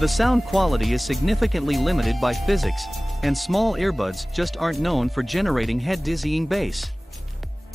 The sound quality is significantly limited by physics, and small earbuds just aren't known for generating head-dizzying bass.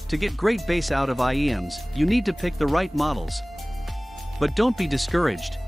To get great bass out of IEMs, you need to pick the right models. But don't be discouraged.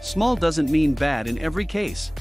Small doesn't mean bad in every case.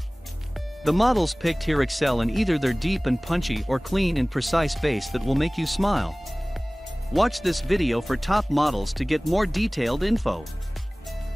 The models picked here excel in either their deep and punchy or clean and precise bass that will make you smile. Watch this video for top models to get more detailed info.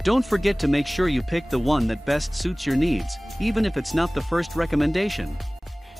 Don't forget to make sure you pick the one that best suits your needs, even if it's not the first recommendation.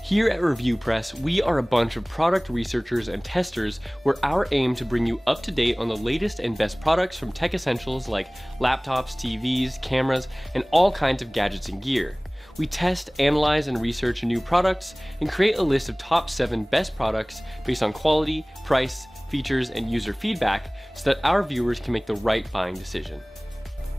Here at Review Press, we are a bunch of product researchers and testers where our aim to bring you up to date on the latest and best products from tech essentials like laptops, TVs, cameras, and all kinds of gadgets and gear. We test, analyze, and research new products and create a list of top 7 best products based on quality, price, features, and user feedback so that our viewers can make the right buying decision.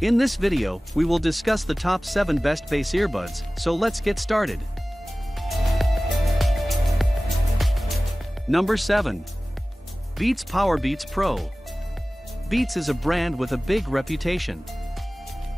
In this video, we will discuss the top 7 best bass earbuds, so let's get started. Number 7. Beats Powerbeats Pro. Beats is a brand with a big reputation.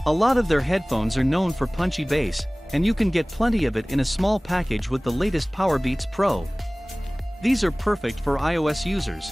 A lot of their headphones are known for punchy bass, and you can get plenty of it in a small package with the latest Powerbeats Pro. These are perfect for iOS users.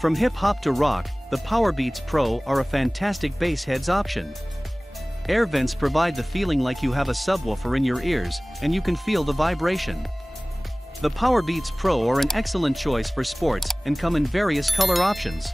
From hip hop to rock, the Powerbeats Pro are a fantastic bass heads option. Air vents provide the feeling like you have a subwoofer in your ears, and you can feel the vibration. The Powerbeats Pro are an excellent choice for sports and come in various color options.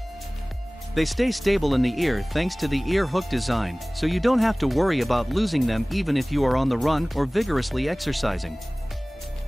They stay stable in the ear thanks to the ear hook design, so you don't have to worry about losing them even if you are on the run or vigorously exercising.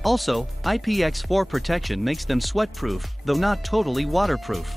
Also, IPX4 protection makes them sweat-proof, though not totally waterproof.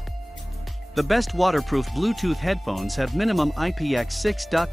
The best waterproof Bluetooth headphones have minimum IPX6.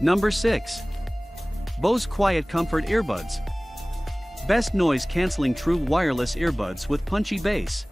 Number 6. Bose Quiet Comfort Earbuds. Best noise cancelling true wireless earbuds with punchy bass.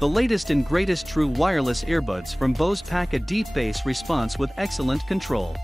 The latest and greatest true wireless earbuds from Bose pack a deep bass response with excellent control.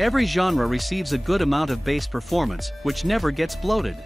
Every genre receives a good amount of bass performance, which never gets bloated.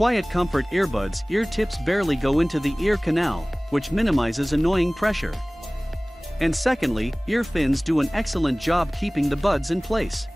Quiet Comfort earbuds ear tips barely go into the ear canal, which minimizes annoying pressure. And secondly, ear fins do an excellent job keeping the buds in place.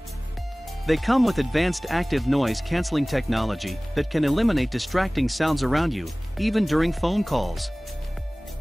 They come with advanced active noise cancelling technology that can eliminate distracting sounds around you, even during phone calls.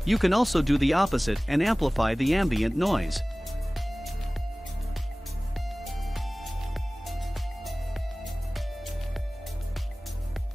You can also do the opposite and amplify the ambient noise.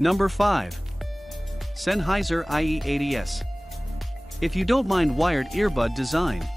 Number 5. Sennheiser IE80S. If you don't mind wired earbud design,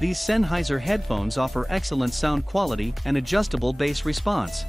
these Sennheiser headphones offer excellent sound quality and adjustable bass response.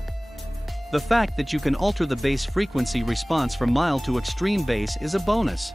The fact that you can alter the bass frequency response from mild to extreme bass is a bonus.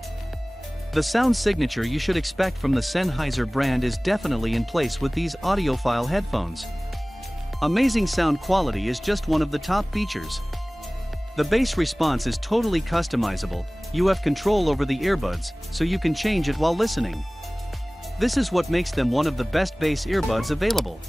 The sound signature you should expect from the Sennheiser brand is definitely in place with these audiophile headphones. Amazing sound quality is just one of the top features. The bass response is totally customizable, you have control over the earbuds, so you can change it while listening. This is what makes them one of the best bass earbuds available.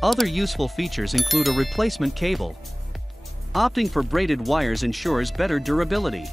Other useful features include a replacement cable. Opting for braided wires ensures better durability.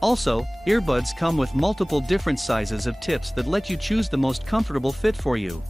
Also, earbuds come with multiple different sizes of tips that let you choose the most comfortable fit for you.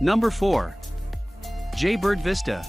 Number 4. Jaybird Vista.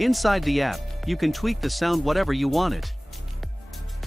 Inside the app, you can tweak the sound whatever you want it.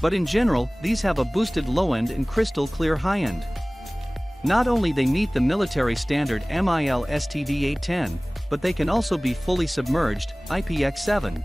But in general, these have a boosted low-end and crystal clear high-end. Not only they meet the military standard MIL STD810, but they can also be fully submerged, IPX7.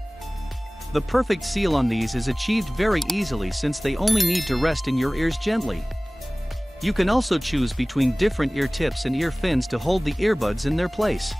The perfect seal on these is achieved very easily since they only need to rest in your ears gently. You can also choose between different ear tips and ear fins to hold the earbuds in their place.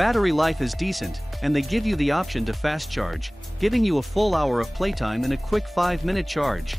Battery life is decent, and they give you the option to fast charge, giving you a full hour of playtime and a quick 5 minute charge.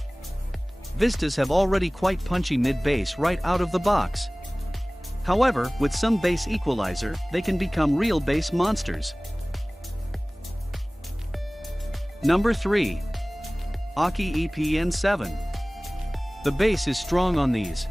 Vistas have already quite punchy mid-bass right out of the box. However, with some bass equalizer, they can become real bass monsters. Number 3. Aukey EPN7. The bass is strong on these,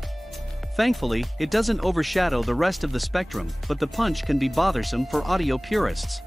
Thankfully, it doesn't overshadow the rest of the spectrum, but the punch can be bothersome for audio purists.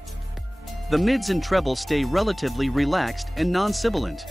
The mids and treble stay relatively relaxed and non-sibilant.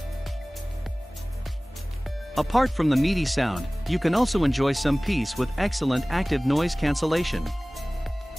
Apart from the meaty sound, you can also enjoy some peace with excellent active noise cancellation.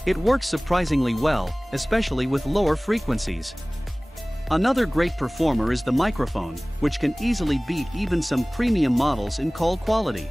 It works surprisingly well, especially with lower frequencies. Another great performer is the microphone, which can easily beat even some premium models in call quality.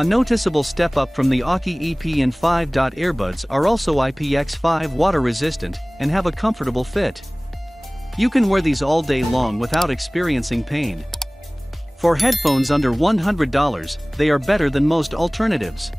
A noticeable step up from the Aukey EPN 5. Earbuds are also IPX5 water resistant and have a comfortable fit. You can wear these all day long without experiencing pain. For headphones under $100, they are better than most alternatives.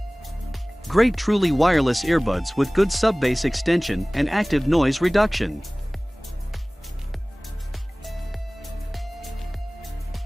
Great truly wireless earbuds with good sub-bass extension and active noise reduction.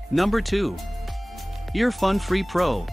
Number 2. Earfun Free Pro.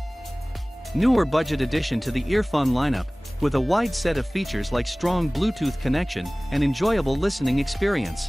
Newer budget addition to the Earfun lineup, with a wide set of features like strong Bluetooth connection and enjoyable listening experience.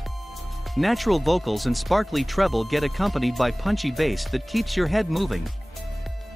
Natural vocals and sparkly treble get accompanied by punchy bass that keeps your head moving.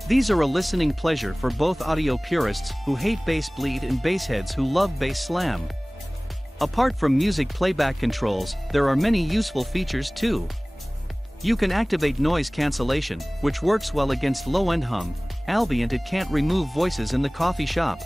These are a listening pleasure for both audio purists who hate bass bleed and bassheads who love bass slam. Apart from music playback controls, there are many useful features too. You can activate noise cancellation, which works well against low-end hum, albeit it can't remove voices in the coffee shop.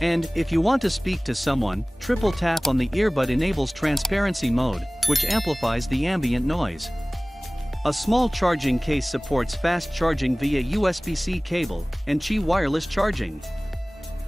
And, if you want to speak to someone, triple tap on the earbud enables transparency mode, which amplifies the ambient noise. A small charging case supports fast charging via USB-C cable and Qi wireless charging.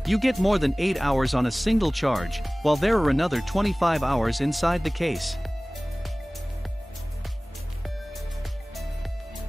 You get more than 8 hours on a single charge, while there are another 25 hours inside the case.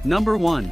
Number 1.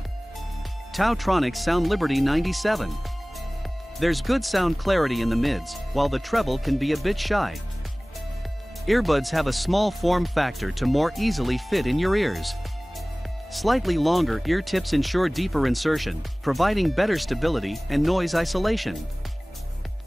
TaoTronics Sound Liberty 97. There's good sound clarity in the mids, while the treble can be a bit shy. Earbuds have a small form factor to more easily fit in your ears. Slightly longer ear tips ensure deeper insertion, providing better stability and noise isolation.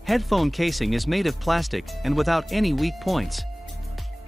Headphone casing is made of plastic and without any weak points.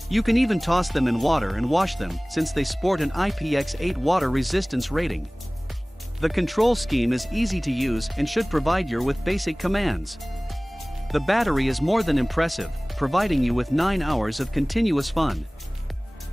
You can even toss them in water and wash them since they sport an IPX8 water resistance rating. The control scheme is easy to use and should provide you with basic commands. The battery is more than impressive, providing you with 9 hours of continuous fun.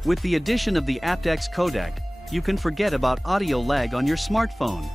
With the addition of the aptX codec, you can forget about audio lag on your smartphone.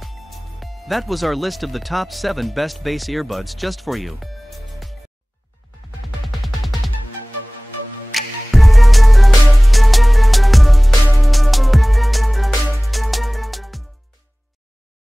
That was our list of the top 7 best bass earbuds just for you.